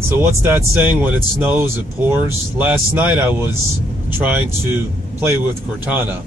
So what's that saying? When it snows, it pours. Last night I was trying to play with Cortana,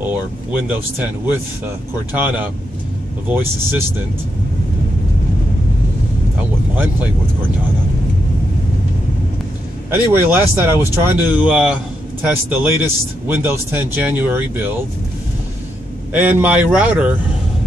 or Windows 10 with uh, Cortana, the voice assistant. I wouldn't mind playing with Cortana. Anyway, last night I was trying to uh, test the latest Windows 10 January build, and my router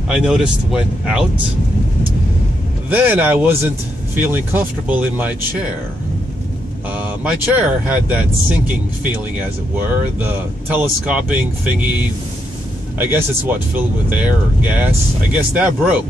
I noticed went out. Then I wasn't feeling comfortable in my chair. Uh, my chair had that sinking feeling, as it were, the telescoping thingy. I guess it's what filled with air or gas. I guess that broke.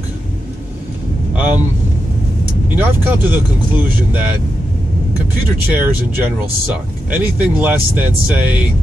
Um, you know, I've come to the conclusion that computer chairs in general suck. Anything less than, say,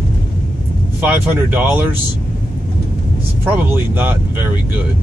$500 is probably not very good.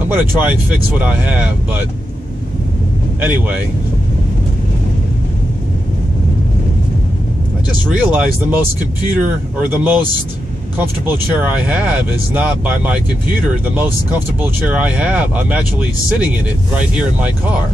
I'm going to try and fix what I have, but Anyway, I just realized the most computer or the most comfortable chair I have is not by my computer. The most comfortable chair I have, I'm actually sitting in it right here in my car.